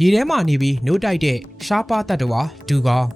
ရေထဲမှာနေပြီးနိုးတိုက်တဲ့ရှားပါတတ္တဝါဒူကောင်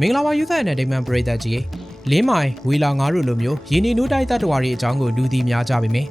မင်္ဂလာပါယူသန်တဲ့ဒိမန်ပရိသတ်ကြီးလင်းမိုင်ဝေလာငါတို့လိုမျိုးရင်းနေနိုးတိုက်တတ္တဝါတွေအကြောင်းကိုလူသိများကြပါမယ်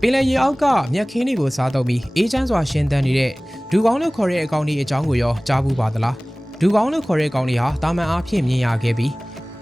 ပင်လယ်ရေအောက်ကမြက်ခင်းတွေကိုစားသုံးပြီးအေးချမ်းစွာရှင်သန်နေတဲ့ဒူကောင်လို့ခေါ်တဲ့အကောင်ဒီအကြောင်းကိုရောကြားဘူးပါသလားဒူကောင်လို့ခေါ်တဲ့ကောင်တွေဟာတာမန်အားဖြင့်မြင်ရခဲ့ပြီး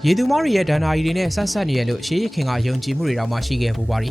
ရေသူမောတွေရဲ့ဒဏ္ဍာရီတွေနဲ့ဆက်ဆက်နေရလို့ရှေးရခင်ကယုံကြည်မှုတွေတောင်မှရှိခဲ့ပူပါရီ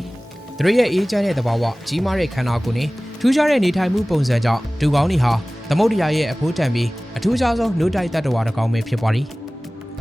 သူတို့ရဲ့အေးချမ်းတဲ့သဘာဝကြီးမားတဲ့ခန္ဓာကိုယ်နဲ့ထူးခြားတဲ့နေထိုင်မှုပုံစံကြောင့်ဒူကောင်တွေဟာသမုဒ္ဒရာရဲ့အဖိုးတန်ပြီးအထူးခြားဆုံးနိုးတိုက်တတ္တဝါတစ်ကောင်ပဲဖြစ်ပါရီ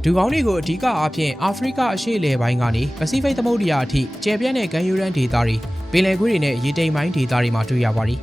ဒူကောင်တွေကိုအဓိကအားဖြင့်အာဖရိကအရှေ့အလယ်ပိုင်းကနေပစိဖိတ်သမုဒ္ဒရာအထိကျယ်ပြန့်တဲ့ကမ်းရိုးတန်းဒေသတွေပင်လယ်ကွေ့တွေနဲ့ရေတိမ်ပိုင်းဒေသတွေမှာတွေ့ရပါရီ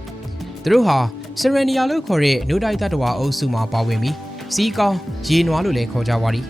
သူတို့ဟာစရန်နီယာလို့ခေါ်တဲ့နိုးတိုက်တတ္တဝါအုပ်စုမှာပါဝင်ပြီးစီးကောင်းရေနွားလို့လည်းခေါ်ကြပါရီ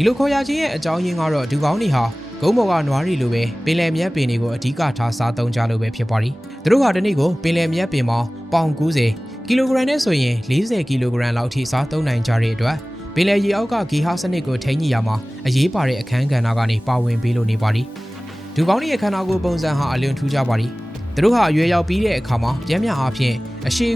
ဒီလိုခေါ်ရခြင်းရဲ့အကြောင်းရင်းကတော့ဒူကောင်းတွေဟာဂုံးဘော်ကနွားတွေလိုပဲပင်လယ်မြက်ပင်တွေကိုအဓိကထားစားသုံးကြလို့ပဲဖြစ်ပါသည်။သူတို့ဟာဒီနေ့ကိုပင်လယ်မြက်ပင်ပေါင်းပေါင်90ကီလိုဂရမ်နဲ့ဆိုရင်40ကီလိုဂရမ်လောက်ထိစားသုံးနိုင်ကြတဲ့အတွက်ပင်လယ်ရေအောက်ကဂီဟာစနစ်ကိုထိန်းညှိရမှာအရေးပါတဲ့အခန်းကဏ္ဍကနေပါဝင်ပေးလို့နေပါသည်။ဒူကောင်းတွေရဲ့ခန္ဓာကိုယ်ပုံစံဟာအလွန်ထူးခြားပါသည်။သူတို့ဟာအရွယ်ရောက်ပြီးတဲ့အခါမှာပြင်းပြအားဖြင့်အရှည်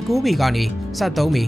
9ပေကနေ73ပေ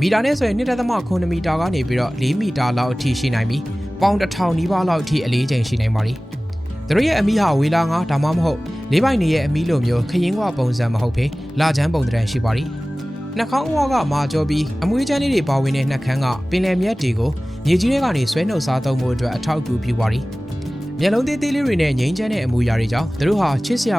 မီတာနဲ့ဆိုရင်1.9မီတာကနေပြီးတော့4မီတာလောက်အထိရှိနိုင်ပြီး ပေါင်တစ်ထောင်နီးပါးလောက်အထိအလေးချိန်ရှိနိုင်ပါသည်။သူတို့ရဲ့အမီဟာဝေလာငါဒါမှမဟုတ်လေးပိုင်နေရဲ့အမီလိုမျိုးခရင်ကွာပုံစံမဟုတ်ဘဲလာချမ်းပုံတံရှိပါသည်။နှာခေါင်းအဝါကမာကျော်ပြီးအမွေးချမ်းလေးတွေပါဝင်တဲ့နှာခမ်းကပင်လယ်မြက်တွေကိုမြေကြီးတွေကနေဆွဲနှုတ်စားသုံးမှုအတွက်အထောက်အကူပြုပါသည်။မျက်လုံးသေးသေးလေးတွေနဲ့ငိမ့်ချမ်းတဲ့အမူအရာတွေကြောင့်သူတို့ဟာချစ်စရာ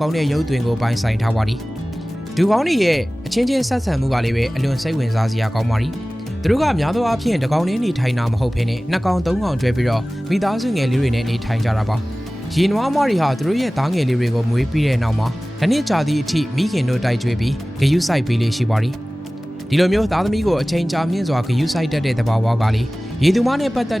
ကောင်းတဲ့ရုပ်သွင်းကိုပိုင်ဆိုင်ထားပါသည်။ဒူကောင်းတွေရဲ့အချင်းချင်းဆက်ဆံမှုကလည်းပဲအလွန်စိတ်ဝင်စားစရာကောင်းပါသည်။ သူတို့ကများသောအားဖြင့်တကောင်နဲ့နေထိုင်တာမဟုတ်ဘဲနဲ့နှစ်ကောင်သုံးကောင်တွဲပြီးတော့မိသားစုငယ်လေးတွေနဲ့နေထိုင်ကြတာပါ။ရေနွားမတွေဟာသူတို့ရဲ့သားငယ်လေးတွေကိုမွေးပြီးတဲ့နောက်မှာတစ်နှစ်ကြာသည့်အထိမိခင်တို့တိုက်ကြွေးပြီးဂယုစိုက်ပေးလေးရှိပါသည်။ဒီလိုမျိုးသားသမီးကိုအချိန်ကြာမြင့်စွာဂယုစိုက်တတ်တဲ့သဘာဝကလေးရေသူမနဲ့ပတ်သက်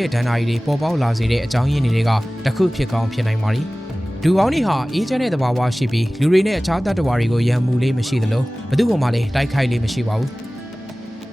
တဲ့ဒဏ္ဍာရီတွေပေါ်ပေါက်လာစေတဲ့အကြောင်းရင်းတွေကတစ်ခုဖြစ်ကောင်းဖြစ်နိုင်ပါသည်။ဒူကောင်းတွေဟာအေးချမ်းတဲ့သဘာဝရှိပြီးလူတွေနဲ့အခြားတ attva တွေကိုရံမှုလေးမရှိသလိုဘသူ့ပုံမှလည်းတိုက်ခိုက်လေးမရှိပါဘူး။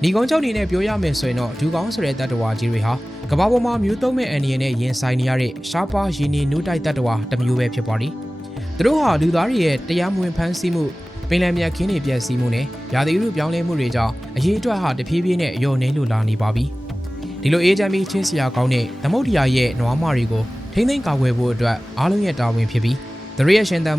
ညီကုန်းချုပ်အနေနဲ့ပြောရမယ်ဆိုရင်တော့ဒူကောင်းဆိုတဲ့တ attva ကြီးတွေဟာကမ္ဘာပေါ်မှာမျိုးသုံးမဲ့အန်နီယနဲ့ရင်ဆိုင်နေရတဲ့ရှားပါရင်းနေနူးတိုက်တ attva တစ်မျိုးပဲဖြစ်ပါသည်။သူတို့ဟာလူသားတွေရဲ့တရားမဝင်ဖမ်းဆီးမှုပင်လယ်မြက်ခင်းတွေပြည့်စည်မှုနဲ့ရာသီဥတုပြောင်းလဲမှုတွေကြောင့်အရေးအတွက်ဟာတဖြည်းဖြည်းနဲ့အယောနေလိုလာနေပါပြီ။ဒီလိုအေးချမ်းပြီးချင်းစရာကောင်းတဲ့သမုဒ္ဒရာရဲ့နွားမတွေကိုထိမ့်သိမ်းကာကွယ်ဖို့အတွက်အားလုံးရဲ့တာဝန်ဖြစ်ပြီးသူတို့ရဲ့ရှင်သန်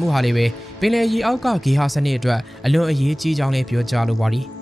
မှုဟာလည်းပဲပင်လယ်ရေအောက်ကဂေဟာစနစ်အတွက်အလွန်အရေးကြီးကြောင်းလည်းပြောကြားလိုပါသည်။ဒီ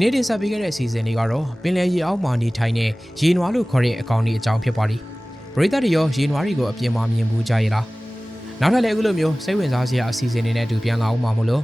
နေ့တင်ဆက်ပေးခဲ့တဲ့စီစဉ်လေးကတော့ပင်လယ်ရေအောက်မှာနေထိုင်တဲ့ရေနွားလို့ခေါ်တဲ့အကောင်တွေအကြောင်းဖြစ်ပါသည်။ပရိသတ်တွေရောရေနွားတွေကိုအပြင်မှာမြင်ဘူးကြရလား။နောက်ထပ်လည်းအခုလိုမျိုးစိတ်ဝင်စားစရာအစီအစဉ်တွေနဲ့အတူပြန်လာအောင်ပါမလို့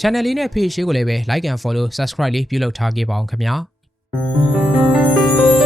channel လေးနဲ့ page လေးကိုလည်းပဲ like and follow subscribe လေးပြုလုပ်ထားခဲ့ပါအောင်ခင်ဗျာ။